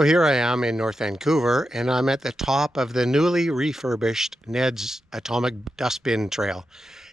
So here I am in North Vancouver, and I'm at the top of the newly refurbished Ned's Atomic Dustbin Trail.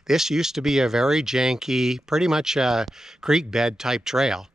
This used to be a very janky, pretty much a creek bed type trail,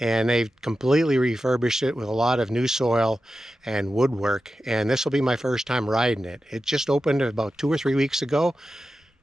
and they've completely refurbished it with a lot of new soil and woodwork, and this will be my first time riding it. It just opened about two or three weeks ago,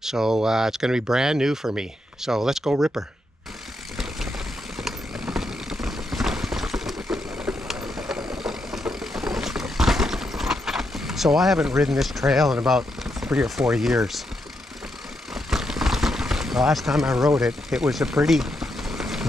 so uh, it's going to be brand new for me. So let's go Ripper. So I haven't ridden this trail in about three or four years. The last time I rode it, it was a pretty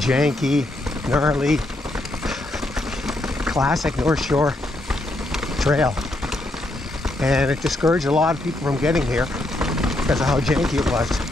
janky, gnarly, classic North Shore trail. And it discouraged a lot of people from getting here because of how janky it was.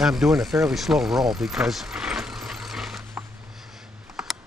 I'm doing a fairly slow roll because,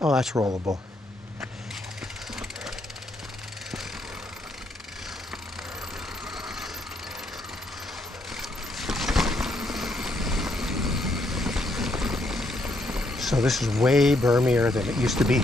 oh, that's rollable. So this is way bermier than it used to be.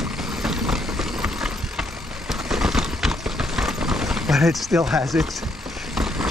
But it still has its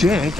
jank.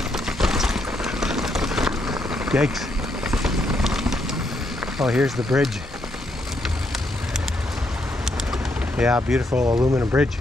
Yikes. Oh, here's the bridge. Yeah, beautiful aluminum bridge.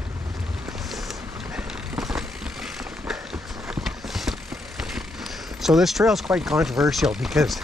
So this trail is quite controversial because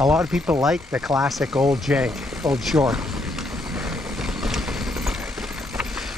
a lot of people like the classic old jank, old shore.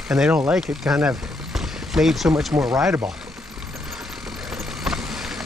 And they don't like it kind of made so much more rideable.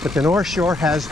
But the North Shore has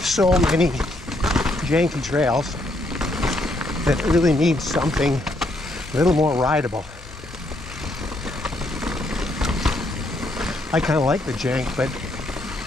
so many janky trails that really need something a little more rideable. I kind of like the jank, but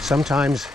sometimes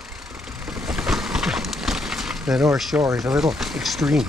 the North Shore is a little extreme.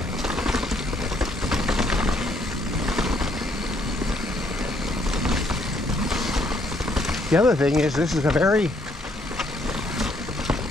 The other thing is this is a very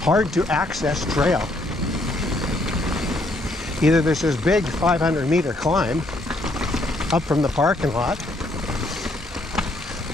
hard to access trail. Either there's this big 500 meter climb up from the parking lot,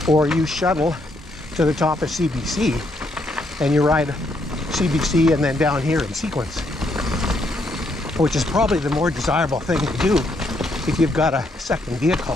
or you shuttle to the top of CBC and you ride CBC and then down here in sequence, which is probably the more desirable thing to do if you've got a second vehicle.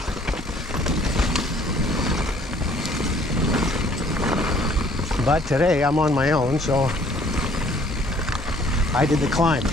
But today I'm on my own, so I did the climb.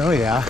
Oh yeah.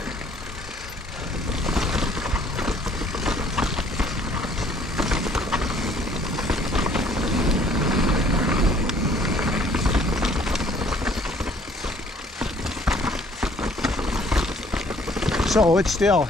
So it's still,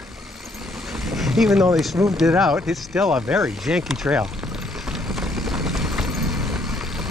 even though they smoothed it out, it's still a very janky trail.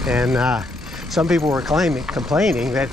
And uh, some people were claiming, complaining that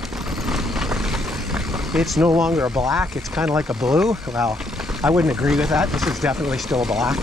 it's no longer a black, it's kind of like a blue. Well, I wouldn't agree with that. This is definitely still a black.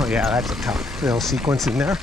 Oh yeah, that's a tough little sequence in there.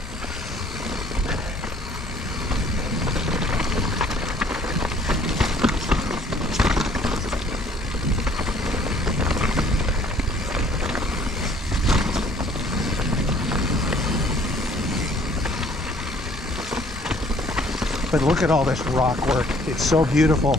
But look at all this rock work. It's so beautiful.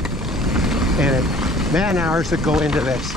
And it, man hours that go into this.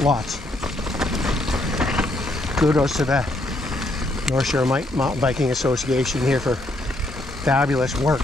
Lots. Kudos to the North Shore Mountain Biking Association here for fabulous work.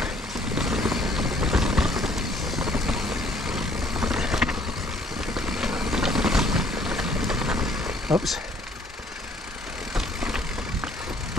Oops.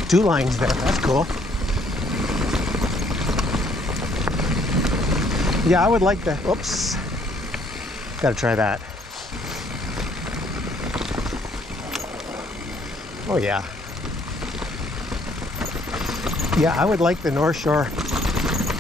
Two lines there, that's cool. Yeah, I would like to, oops. Gotta try that. Oh yeah. Yeah, I would like the North Shore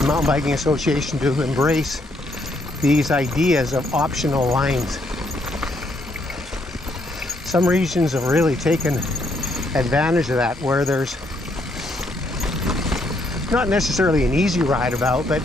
Mountain Biking Association to embrace these ideas of optional lines. Some regions have really taken advantage of that where there's not necessarily an easy ride about, but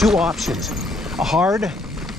two options, a hard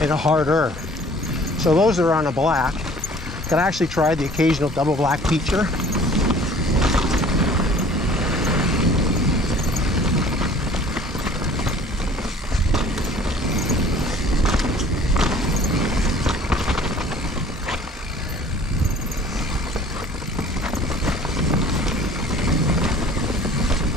and a harder. So those are on a black can actually try the occasional double black feature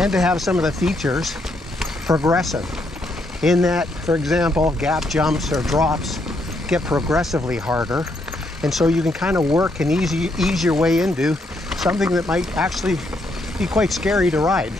and to have some of the features progressive in that, for example, gap jumps or drops get progressively harder. And so you can kind of work and easy, ease your way into something that might actually be quite scary to ride.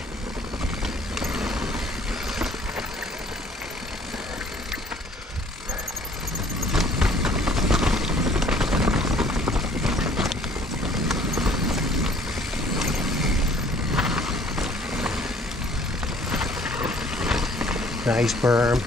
Nice berm.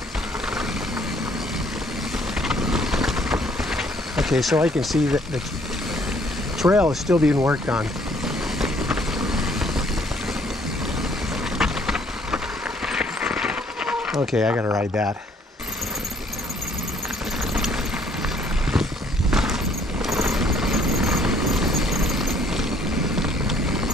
Okay, so I can see that the trail is still being worked on. Okay, I gotta ride that.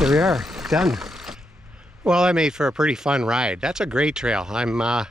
There we are, done. Well, I made for a pretty fun ride. That's a great trail. I'm uh,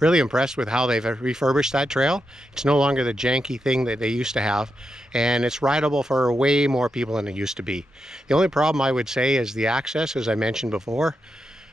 really impressed with how they've refurbished that trail. It's no longer the janky thing that they used to have, and it's rideable for way more people than it used to be. The only problem I would say is the access, as I mentioned before,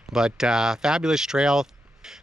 but uh, fabulous trail.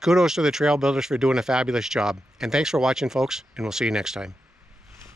Kudos to the trail builders for doing a fabulous job. And thanks for watching, folks, and we'll see you next time.